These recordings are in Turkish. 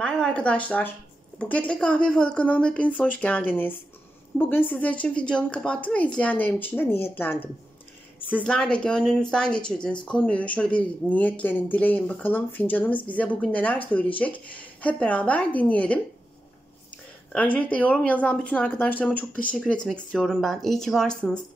Merhaba arkadaşlar. Buketli Kahve Falı kanalıma hepiniz hoş geldiniz. Bugün sizler için fincanımı kapattım ve izleyenlerim için de niyetlendim. Sizler de gönlünüzden geçirdiğiniz konuyu şöyle bir niyetlenin, dileyin bakalım fincanımız bize bugün neler söyleyecek. Hep beraber dinleyelim. Öncelikle yorum yazan bütün arkadaşlarıma çok teşekkür etmek istiyorum ben. İyi ki varsınız.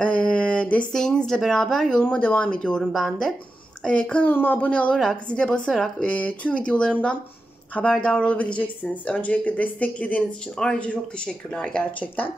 Ee, desteğinizle beraber yoluma devam ediyorum ben de. Ee, kanalıma abone olarak, zile basarak e, tüm videolarımdan haberdar olabileceksiniz. Öncelikle desteklediğiniz için ayrıca çok teşekkürler gerçekten.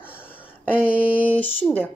Ee, şimdi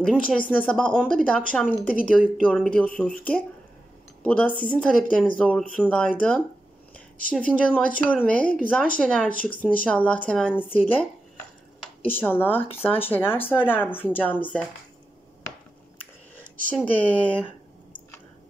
gün içerisinde sabah 10'da bir de akşam 7'de video yüklüyorum biliyorsunuz ki. Bu da sizin talepleriniz doğrultusundaydı. Şimdi fincanımı açıyorum ve güzel şeyler çıksın inşallah temennisiyle. İnşallah güzel şeyler söyler bu fincan bize. Şimdi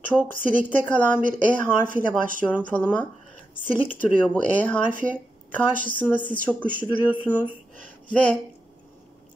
çok silikte kalan bir E harfiyle başlıyorum falıma. Silik duruyor bu E harfi. Karşısında siz çok güçlü duruyorsunuz. Ve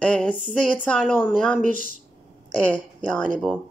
e, size yeterli olmayan bir E yani bu.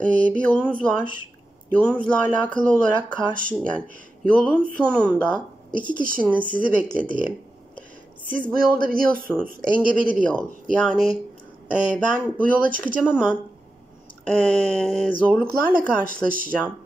E, bir yolunuz var. Yolunuzla alakalı olarak karşı yani yolun sonunda iki kişinin sizi beklediği. Siz bu yolda biliyorsunuz engebeli bir yol. Yani e, ben bu yola çıkacağım ama e, zorluklarla karşılaşacağım.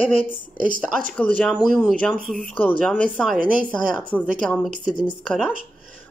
Evet işte aç kalacağım, uyumayacağım, susuz kalacağım vesaire. Neyse hayatınızdaki almak istediğiniz karar.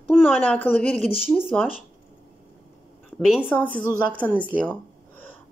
Bununla alakalı bir gidişiniz var. Ve insan sizi uzaktan izliyor.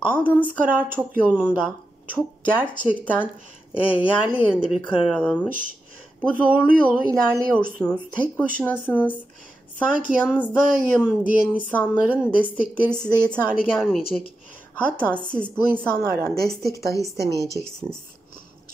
Aldığınız karar çok yolunda. Çok gerçekten e, yerli yerinde bir karar alınmış. Bu zorlu yolu ilerliyorsunuz. Tek başınasınız. Sanki yanınızdayım diyen insanların destekleri size yeterli gelmeyecek. Hatta siz bu insanlardan destek dahi istemeyeceksiniz.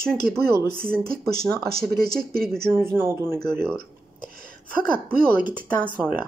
Çünkü bu yolu sizin tek başına aşabilecek bir gücünüzün olduğunu görüyorum. Fakat bu yola gittikten sonra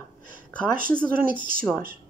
karşınızda duran iki kişi var.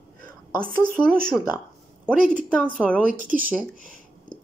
Asıl sorun şurada. Oraya gittikten sonra o iki kişi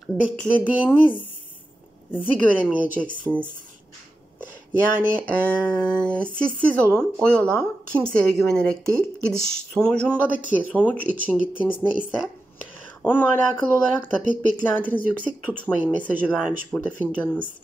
beklediğinizi göremeyeceksiniz. Yani ee, siz siz olun o yola kimseye güvenerek değil gidiş sonucunda da ki sonuç için gittiğiniz ne ise Onunla alakalı olarak da pek beklentiniz yüksek tutmayın mesajı vermiş burada fincanınız.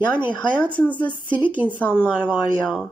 Yani hayatınızda silik insanlar var ya.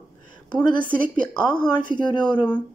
Burada da silik bir A harfi görüyorum.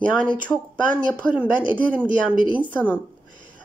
Yani çok ben yaparım ben ederim diyen bir insanın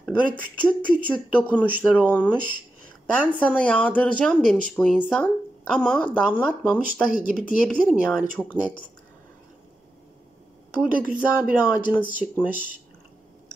böyle küçük küçük dokunuşları olmuş. Ben sana yağdıracağım demiş bu insan ama damlatmamış dahi gibi diyebilirim yani çok net. Burada güzel bir ağacınız çıkmış.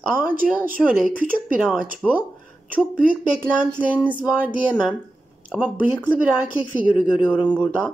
Ağacı şöyle küçük bir ağaç bu. Çok büyük beklentileriniz var diyemem. Ama bıyıklı bir erkek figürü görüyorum burada.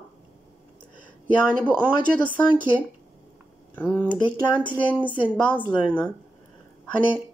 Yani bu ağaca da sanki hmm, beklentilerinizin bazılarını hani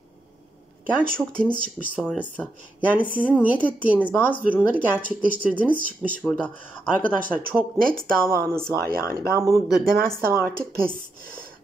gerçi çok temiz çıkmış sonrası. Yani sizin niyet ettiğiniz bazı durumları gerçekleştirdiğiniz çıkmış burada. Arkadaşlar çok net davanız var yani. Ben bunu demezsem artık pes.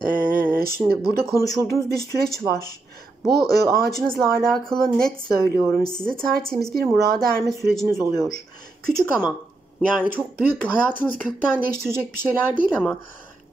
Ee, şimdi burada konuşulduğunuz bir süreç var. Bu e, ağacınızla alakalı net söylüyorum size tertemiz bir murada erme süreciniz oluyor. Küçük ama yani çok büyük hayatınızı kökten değiştirecek bir şeyler değil ama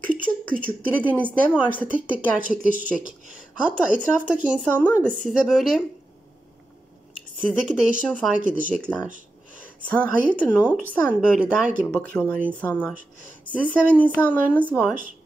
küçük küçük dilediğiniz ne varsa tek tek gerçekleşecek. Hatta etraftaki insanlar da size böyle sizdeki değişimi fark edecekler. Sen hayırdır ne oldu sen böyle der gibi bakıyorlar insanlar. Sizi seven insanlarınız var.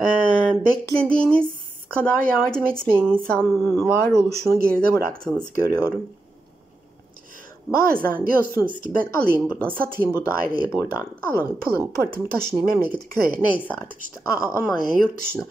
Ee, beklediğiniz kadar yardım etmeyen insan varoluşunu geride bıraktığınızı görüyorum. Bazen diyorsunuz ki ben alayım buradan satayım bu daireyi buradan alayım pılımı pırtımı taşınayım memleketi köye neyse artık işte Almanya yurt dışına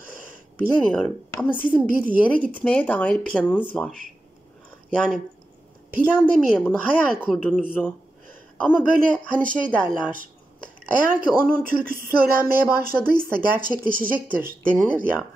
bilemiyorum ama sizin bir yere gitmeye dair planınız var. Yani plan demeyelim bunu hayal kurduğunuzu ama böyle hani şey derler eğer ki onun türküsü söylenmeye başladıysa gerçekleşecektir denilir ya.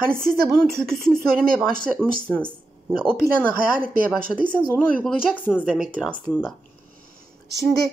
Hani siz de bunun türküsünü söylemeye başlamışsınız. Yani o planı hayal etmeye başladıysanız onu uygulayacaksınız demektir aslında. Şimdi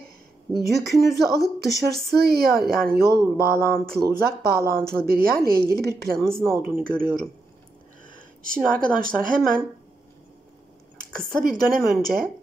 yükünüzü alıp dışarısıya yani yol bağlantılı, uzak bağlantılı bir yerle ilgili bir planınızın olduğunu görüyorum. Şimdi arkadaşlar hemen kısa bir dönem önce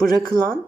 bırakılan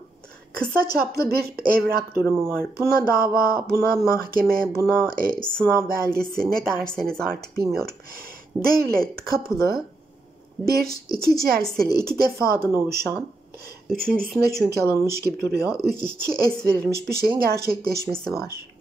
kısa çaplı bir evrak durumu var. Buna dava, buna mahkeme, buna e, sınav belgesi ne derseniz artık bilmiyorum. Devlet kapılı bir iki celseli iki defadan oluşan Üçüncüsünde çünkü alınmış gibi duruyor. İki es verilmiş bir şeyin gerçekleşmesi var.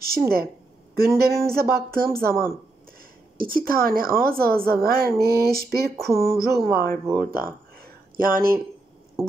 Şimdi gündemimize baktığım zaman iki tane ağız ağza vermiş bir kumru var burada. Yani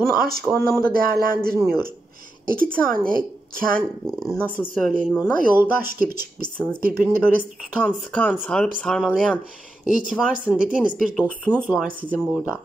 bunu aşk anlamında değerlendirmiyorum. İki tane kend, nasıl söyleyelim ona yoldaş gibi çıkmışsınız. Birbirini böyle tutan, sıkan, sarıp sarmalayan, iyi ki varsın dediğiniz bir dostunuz var sizin burada.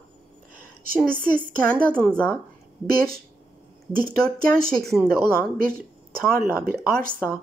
Şimdi siz kendi adınıza bir dikdörtgen şeklinde olan bir tarla, bir arsa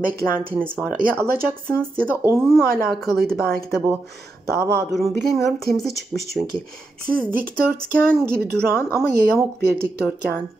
beklentiniz var. Ya alacaksınız ya da onunla alakalıydı belki de bu dava durumu bilemiyorum. Temize çıkmış çünkü. Siz dikdörtgen gibi duran ama yamuk bir dikdörtgen.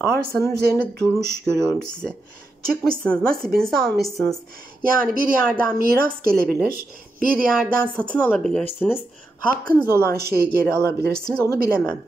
Arsanın üzerinde durmuş görüyorum sizi. Çıkmışsınız, nasibinizi almışsınız. Yani bir yerden miras gelebilir, bir yerden satın alabilirsiniz. Hakkınız olan şeyi geri alabilirsiniz. Onu bilemem.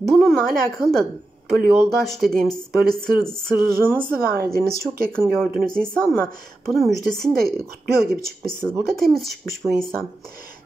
Bununla alakalı da böyle yoldaş dediğimiz böyle sır, sırrınızı verdiğiniz çok yakın gördüğünüz insanla bunun müjdesini de kutluyor gibi çıkmışsınız. Burada temiz çıkmış bu insan.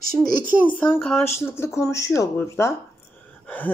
Şimdi iki insan karşılıklı konuşuyor burada.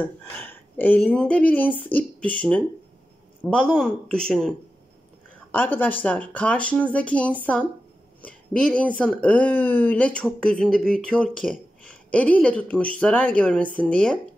Elinde bir ip düşünün. Balon düşünün. Arkadaşlar karşınızdaki insan bir insan öyle çok gözünde büyütüyor ki eliyle tutmuş zarar görmesin diye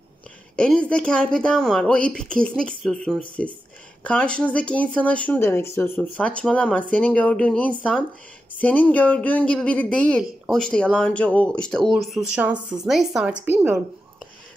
Elinizde kerpeden var. O ipi kesmek istiyorsunuz siz. Karşınızdaki insana şunu demek istiyorsunuz. Saçmalama. Senin gördüğün insan senin gördüğün gibi biri değil. O işte yalancı, o işte uğursuz, şanssız. Neyse artık bilmiyorum.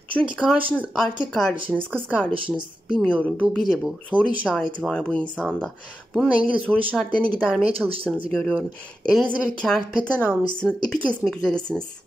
Çünkü karşınız erkek kardeşiniz, kız kardeşiniz. Bilmiyorum. Bu biri bu. Soru işareti var bu insanda. Bununla ilgili soru işaretlerini gidermeye çalıştığınızı görüyorum. Elinize bir kerpeten almışsınız. ipi kesmek üzeresiniz.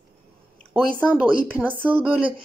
O insan da o ipi nasıl böyle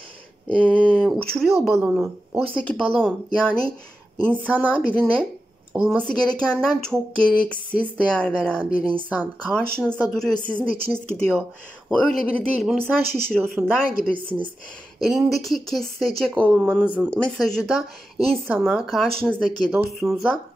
e, uçuruyor balonu. Oysa ki balon yani insana birine olması gerekenden çok gereksiz değer veren bir insan. Karşınızda duruyor sizin de içiniz gidiyor. O öyle biri değil bunu sen şişiriyorsun der gibisiniz. Elindeki kesecek olmanızın mesajı da insana karşınızdaki dostunuza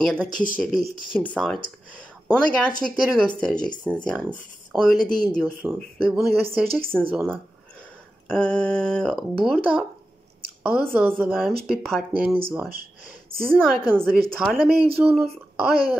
ya da kişi bir kimse artık ona gerçekleri göstereceksiniz yani siz. O öyle değil diyorsunuz ve bunu göstereceksiniz ona. Ee, burada ağız ağıza vermiş bir partneriniz var. Sizin arkanızda bir tarla mevzunuz,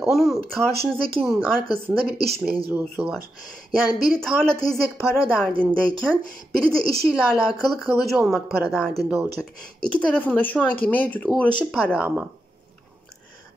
onun karşınızdakinin arkasında bir iş mevzusu var. Yani biri tarla tezek para derdindeyken biri de işiyle alakalı kalıcı olmak para derdinde olacak. İki tarafında şu anki mevcut uğraşı para ama.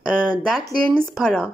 E, dertleriniz para,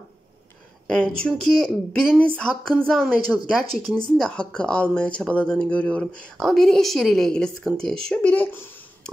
e, çünkü biriniz hakkınızı almaya çalışıyor. Gerçi ikinizin de hakkı almaya çabaladığını görüyorum. Ama biri iş yeriyle ilgili sıkıntı yaşıyor. Biri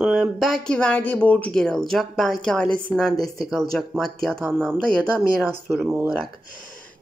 e, belki verdiği borcu geri alacak. Belki ailesinden destek alacak maddiyat anlamda ya da miras durumu olarak.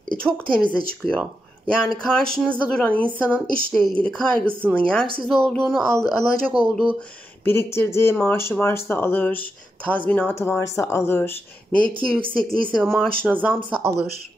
E, çok temize çıkıyor. Yani karşınızda duran insanın işle ilgili kaygısının yersiz olduğunu, al, alacak olduğu biriktirdiği maaşı varsa alır, tazminatı varsa alır, mevki yüksekliğiyse ve maaşına zamsa alır.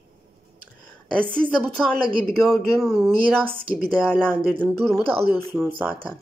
E, siz de bu tarla gibi gördüğüm miras gibi değerlendirdiğim durumu da alıyorsunuz zaten.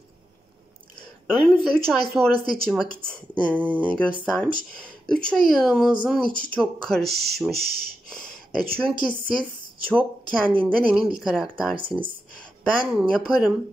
Önümüzde 3 ay sonrası için vakit e, göstermiş. 3 ayımızın içi çok karışmış. E, çünkü siz çok kendinden emin bir karaktersiniz. Ben yaparım,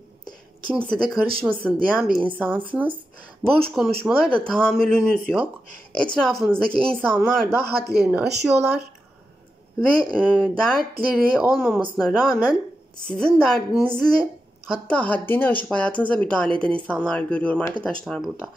kimse de karışmasın diyen bir insansınız. Boş konuşmalara da tahammülünüz yok. Etrafınızdaki insanlar da hadlerini aşıyorlar ve e, dertleri olmamasına rağmen sizin derdinizi hatta haddini aşıp hayatınıza müdahale eden insanlar görüyorum arkadaşlar burada.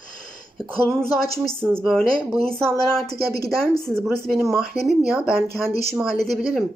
E, kolunuzu açmışsınız böyle. Bu insanlara artık ya bir gider misiniz? Burası benim mahremim ya. Ben kendi işimi halledebilirim.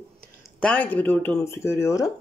Der gibi durduğunuzu görüyorum.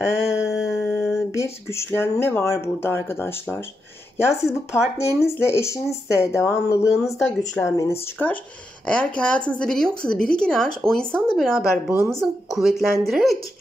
Ee, bir güçlenme var burada arkadaşlar. Ya siz bu partnerinizle, eşinizle devamlılığınızda güçlenmeniz çıkar. Eğer ki hayatınızda biri yoksa da biri girer. O insanla beraber bağınızı kuvvetlendirerek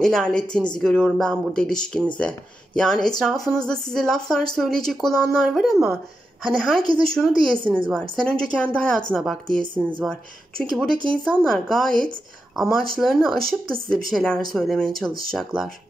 ilerlettiğinizi görüyorum ben burada ilişkinize. Yani etrafınızda size laflar söyleyecek olanlar var ama hani herkese şunu diyesiniz var. Sen önce kendi hayatına bak diyesiniz var. Çünkü buradaki insanlar gayet amaçlarını aşıp da size bir şeyler söylemeye çalışacaklar.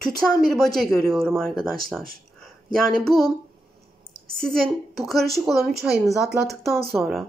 Tüten bir baca görüyorum arkadaşlar. Yani bu sizin bu karışık olan 3 ayınızı atlattıktan sonra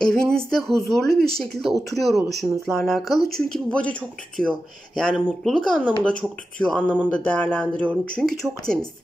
evinizde huzurlu bir şekilde oturuyor oluşunuzla alakalı. Çünkü bu baca çok tutuyor. Yani mutluluk anlamında çok tutuyor anlamında değerlendiriyorum. Çünkü çok temiz.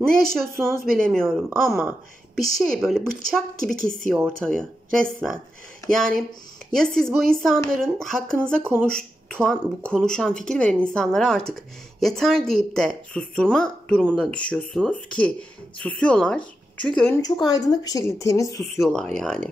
Ne yaşıyorsunuz bilemiyorum ama bir şey böyle bıçak gibi kesiyor ortayı resmen. Yani ya siz bu insanların hakkınıza konuştuğan, bu konuşan fikir veren insanlara artık yeter deyip de susturma durumunda düşüyorsunuz ki susuyorlar. Çünkü önü çok aydınlık bir şekilde temiz susuyorlar yani.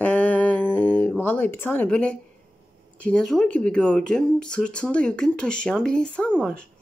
Ee, vallahi bir tane böyle dinozor gibi gördüğüm sırtında yükün taşıyan bir insan var.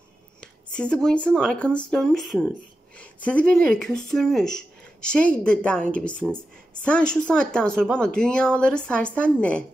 Siz de bu insanın arkanızı dönmüşsünüz. Sizi birileri küstürmüş. Şey de der gibisiniz. Sen şu saatten sonra bana dünyaları sersen ne?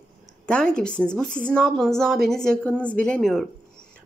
Der gibisiniz. Bu sizin ablanız, abiniz, yakınınız bilemiyorum.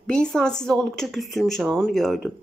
Bir insan sizi oldukça küstürmüş ama onu gördüm.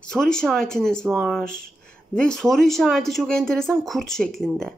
Soru işaretiniz var. Ve soru işareti çok enteresan kurt şeklinde.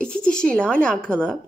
İki kişiyle alakalı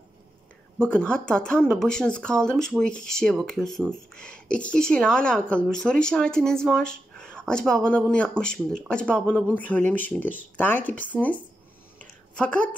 bakın hatta tam da başınızı kaldırmış bu iki kişiye bakıyorsunuz. İki kişiyle alakalı bir soru işaretiniz var. Acaba bana bunu yapmış mıdır? Acaba bana bunu söylemiş midir? Der gibisiniz. Fakat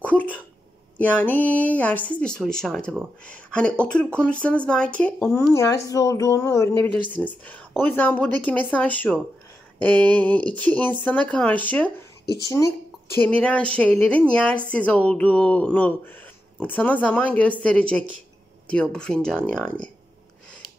kurt yani yersiz bir soru işareti bu. Hani oturup konuşsanız belki onun yersiz olduğunu öğrenebilirsiniz. O yüzden buradaki mesaj şu. E, iki insana karşı içini kemiren şeylerin yersiz olduğunu sana zaman gösterecek diyor bu fincan yani.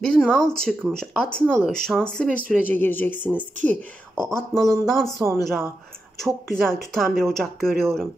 Bir nal çıkmış at nalı şanslı bir sürece gireceksiniz ki o at nalından sonra çok güzel tüten bir ocak görüyorum.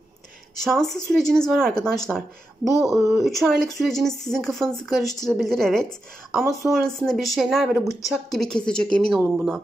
Şanslı süreciniz var arkadaşlar. Bu 3 e, aylık süreciniz sizin kafanızı karıştırabilir evet. Ama sonrasında bir şeyler böyle bıçak gibi kesecek emin olun buna.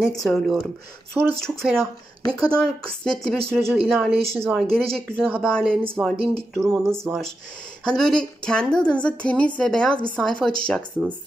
Net söylüyorum. Sonrası çok ferah. Ne kadar kısmetli bir sürece ilerleyişiniz var. Gelecek güzel haberleriniz var. Dimdik durmanız var. Hani böyle kendi adınıza temiz ve beyaz bir sayfa açacaksınız.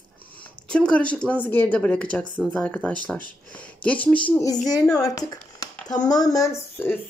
Tüm karışıklığınızı geride bırakacaksınız arkadaşlar. Geçmişin izlerini artık tamamen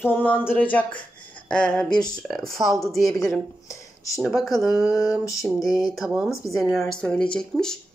sonlandıracak e, bir faldı diyebilirim. Şimdi bakalım şimdi tabağımız bize neler söyleyecekmiş.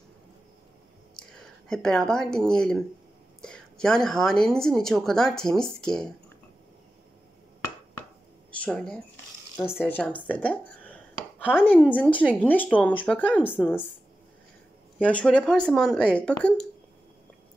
Hep beraber dinleyelim. Yani hanenizin içi o kadar temiz ki. Şöyle göstereceğim size de. Hanenizin içine güneş doğmuş bakar mısınız? Ya şöyle yaparsam evet bakın.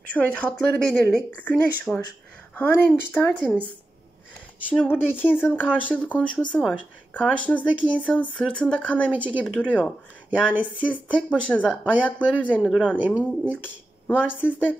Şöyle hatları belirli. Güneş var. Hanenin içi tertemiz. Şimdi burada iki insanın karşılıklı konuşması var. Karşınızdaki insanın sırtında kan emici gibi duruyor. Yani siz tek başınıza ayakları üzerinde duran eminlik var sizde.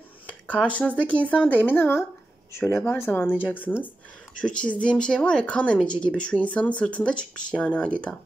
Karşınızdaki insan da emin ama şöyle yaparsam anlayacaksınız. Şu çizdiğim şey var ya kan emici gibi şu insanın sırtında çıkmış yani adeta.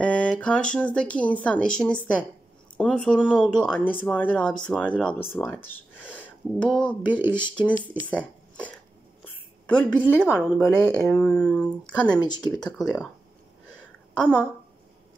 Ee, karşınızdaki insan eşiniz de onun sorunlu olduğu annesi vardır, abisi vardır, ablası vardır. Bu bir ilişkiniz ise böyle birileri var onu böyle e, kan emici gibi takılıyor. Ama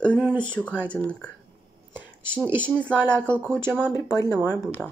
önünüz çok aydınlık. Şimdi işinizle alakalı kocaman bir balina var burada.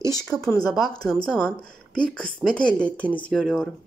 İş kapınıza baktığım zaman bir kısmet elde ettiğinizi görüyorum.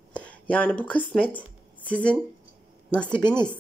Yani bu kısmet sizin nasibiniz.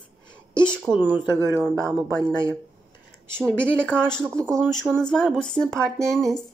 İş kolunuzda görüyorum ben bu balinayı. Şimdi biriyle karşılıklı konuşmanız var. Bu sizin partneriniz.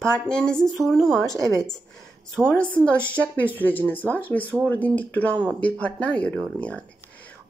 Partnerinizin sorunu var. Evet. Sonrasında aşacak bir süreciniz var ve sonra dimdik duran bir partner görüyorum yani.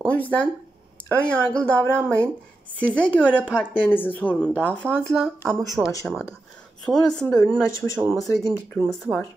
O yüzden ön yargılı davranmayın. Size göre partnerinizin sorunu daha fazla ama şu aşamada. Sonrasında önünün açmış olması ve dimdik durması var.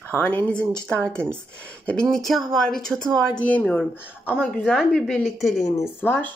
Hanenizin içi tertemiz. Ya bir nikah var, bir çatı var diyemiyorum. Ama güzel bir birlikteliğiniz var.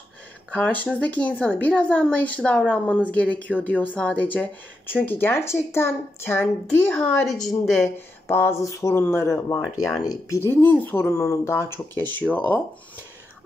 Karşınızdaki insana biraz anlayışlı davranmanız gerekiyor diyor sadece. Çünkü gerçekten kendi haricinde bazı sorunları var. Yani birinin sorununu daha çok yaşıyor o.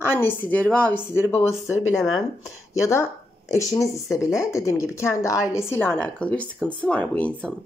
Annesidir, abisidir, babasıdır bilemem. Ya da eşiniz ise bile dediğim gibi kendi ailesiyle alakalı bir sıkıntısı var bu insanın.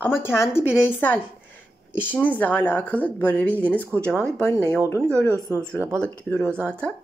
Ama kendi bireysel işinizle alakalı böyle bildiğiniz kocaman bir balinayı olduğunu görüyorsunuz. Şurada balık gibi duruyor zaten.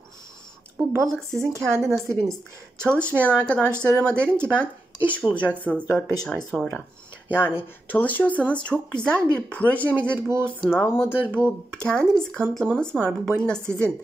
Bu balık sizin kendi nasibiniz. Çalışmayan arkadaşlarıma derim ki ben iş bulacaksınız 4-5 ay sonra. Yani çalışıyorsanız çok güzel bir proje midir bu, sınav mıdır bu? Kendinizi kanıtlamanız var. Bu balina sizin.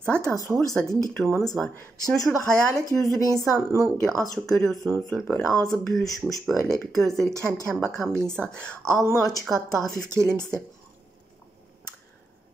Zaten sonrasında dimdik durmanız var. Şimdi şurada hayalet yüzlü bir insanı az çok görüyorsunuzdur. Böyle ağzı bürüşmüş böyle bir gözleri kem kem bakan bir insan. Alnı açık hatta hafif kelimsi.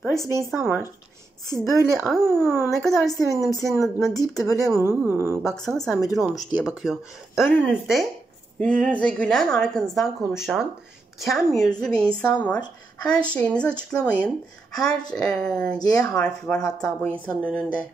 Böylesi bir insan var. Siz böyle aa ne kadar sevindim senin adına deyip de böyle hmm, baksana sen müdür olmuş diye bakıyor. Önünüzde yüzünüze gülen arkanızdan konuşan kem yüzlü bir insan var. Her şeyinizi açıklamayın. Her e, Y harfi var hatta bu insanın önünde.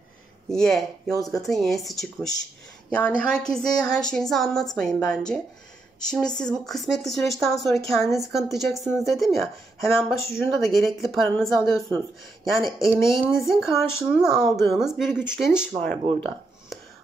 Y. Yozgat'ın Y'si çıkmış. Yani herkese her şeyinizi anlatmayın bence. Şimdi siz bu kısmetli süreçten sonra kendinizi kanıtlayacaksınız dedim ya. Hemen başucunda da gerekli paranızı alıyorsunuz. Yani emeğinizin karşılığını aldığınız bir güçleniş var burada.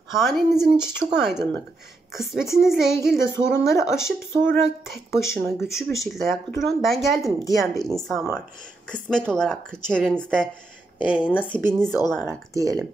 Hanenizin içi çok aydınlık. Kısmetinizle ilgili de sorunları aşıp sonra tek başına güçlü bir şekilde ayakta duran ben geldim diyen bir insan var. Kısmet olarak çevrenizde e, nasibiniz olarak diyelim.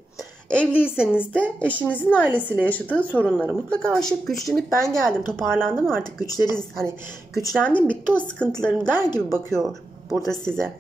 Evliyseniz de eşinizin ailesiyle yaşadığı sorunları mutlaka aşıp güçlenip ben geldim toparlandım artık güçleriz hani güçlendim bitti o sıkıntılarım der gibi bakıyor burada size.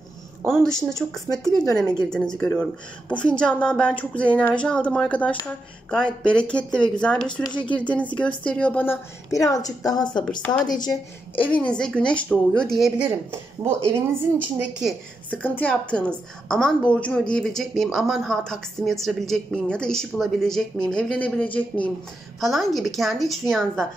Onun dışında çok kısmetli bir döneme girdiğinizi görüyorum. Bu fincandan ben çok güzel enerji aldım arkadaşlar. Gayet bereketli ve güzel bir sürece girdiğinizi gösteriyor bana. Birazcık daha sabır. Sadece evinize güneş doğuyor diyebilirim. Bu evinizin içindeki sıkıntı yaptığınız aman borcumu ödeyebilecek miyim? Aman ha taksitimi yatırabilecek miyim? Ya da işi bulabilecek miyim? Evlenebilecek miyim? Falan gibi kendi iç dünyanızda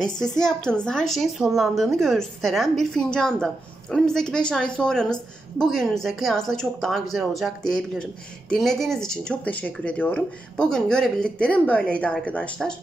vesvese yaptığınız her şeyin sonlandığını gösteren bir fincanda. Önümüzdeki 5 ay sonranız bugününüze kıyasla çok daha güzel olacak diyebilirim. Dinlediğiniz için çok teşekkür ediyorum. Bugün görebildiklerim böyleydi arkadaşlar.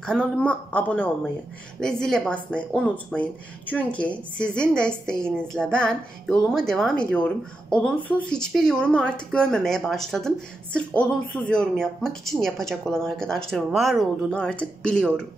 Kanalıma abone olmayı ve zile basmayı unutmayın. Çünkü sizin desteğinizle ben yoluma devam ediyorum. Olumsuz hiçbir yorumu artık görmemeye başladım. Sırf olumsuz yorum yapmak için yapacak olan arkadaşlarım var olduğunu artık biliyorum.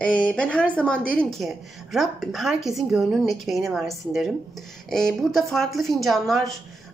Ee, ben her zaman derim ki Rabbim herkesin gönlünün ekmeğini versin derim. Ee, burada farklı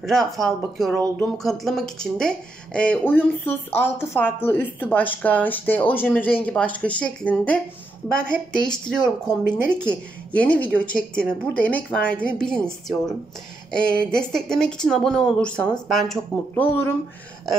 fincanlara fal bakıyor olduğumu kanıtlamak için de e, uyumsuz altı farklı üstü başka işte ojemin rengi başka şeklinde ben hep değiştiriyorum kombinleri ki yeni video çektiğimi burada emek verdiğimi bilin istiyorum. E, desteklemek için abone olursanız ben çok mutlu olurum. E,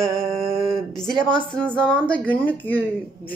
zile bastığınız zaman da günlük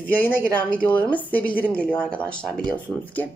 yayına giren videolarımız size bildirim geliyor arkadaşlar biliyorsunuz ki.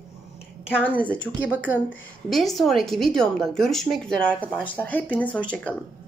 Kendinize çok iyi bakın. Bir sonraki videomda görüşmek üzere arkadaşlar. Hepiniz hoşçakalın.